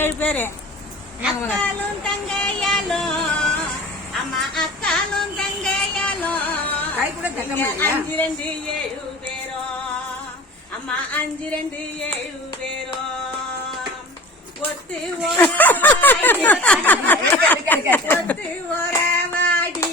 ஏழு பேரு. அக்காலும் தங்கையாலும் அம்மா அக்காலும் தங்கையாலும் கை கூட அஞ்சு ரெண்டு ஏழு பேரோ அம்மா அஞ்சு ரெண்டு ஏழு பேரோ. ஒத்து ஒத்து ஓரவாடி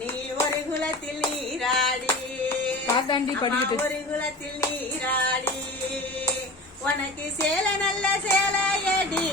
நீ ஒரு குலத்தில் நீராடி. ஒரு குலத்தில் நீராடி. உனக்கு சேல நல்ல சேலையடி.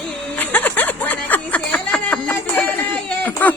உனக்கு சேல நல்ல சேலையடி.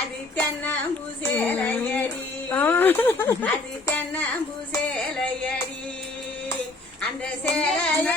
அது தென்னம்பு சேலையடி. அது தென்னம்பு சேலையடி. அந்த சேலைய.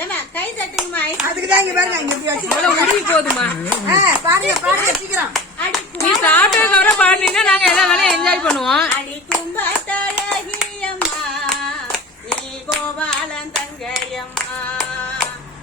ஏமா கை தட்டுங்கம்மா அதுக்கு தான் இங்க பாருங்க இங்க ஆ, பாருங்க பாருங்க சீக்கிரம். கோபாலன் தங்கையம்மா.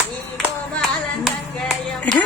நீ கோபாலன் தங்கையம்மா.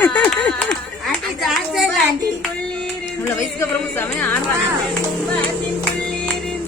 வயசுக்கு அப்புறமும் செமையா ஆடுறாங்க.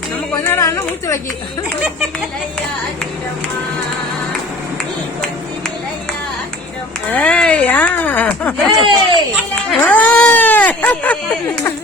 நம்ம கொஞ்ச நேரம் ஆனா மூச்சு வைக்கி.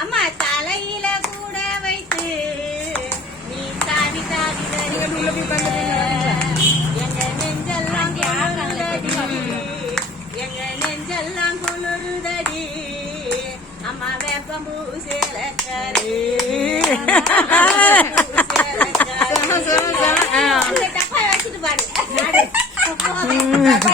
அம்மா தலையில கூட வைத்து நீ தாவி தாவி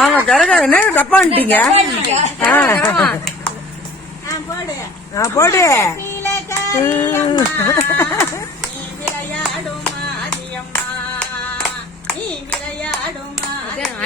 ஆமா கரகம் என்ன தப்பா வந்துட்டீங்க? போடு.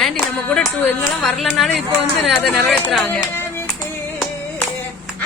ஆண்டி நம்ம கூட டூ எங்கெல்லாம் வரலனாலும் இப்போ வந்து அதை நிறைவேத்துறாங்க.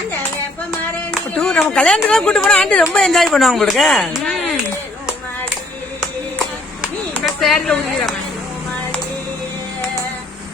விட்டு அந்த வேப்ப மரம் டூ நம்ம கல்யாணத்துக்கு கூட்டு போனா ஆண்டி ரொம்ப என்ஜாய் பண்ணுவாங்க உங்களுக்கு சேரில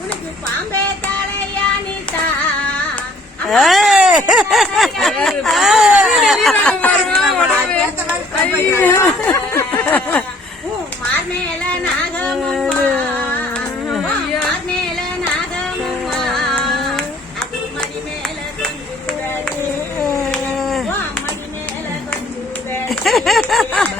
உனக்கு பாம்பே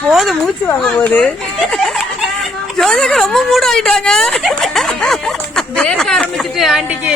போதும் மூச்சு வாங்க போகுது ஜோதிகா ரொம்ப மூட் ஆயிட்டாங்க ஆரம்பிச்சிட்டு ஆண்டிக்கு?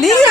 நீங்க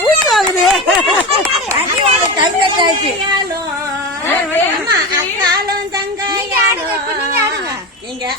மூச்சு வாங்குது.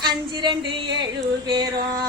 அஞ்சு ரெண்டு ஏழு பேரும்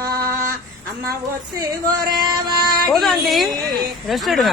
அம்மா ஒத்து. அம்மா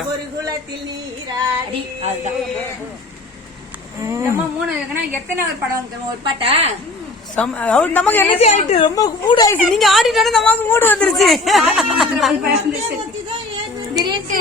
ஒரு குலத்தில் நீராடி நம்ம மூணு எத்தனை ஒரு படம்? ஒரு பாட்டா நமக்கு எனர்ஜி ஆயிட்டு ரொம்ப மூட் ஆயிடுச்சு நீங்க ஆடிட்டாலும் நமக்கு மூடு வந்துருச்சு திடீர்னு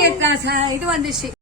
இது வந்துச்சு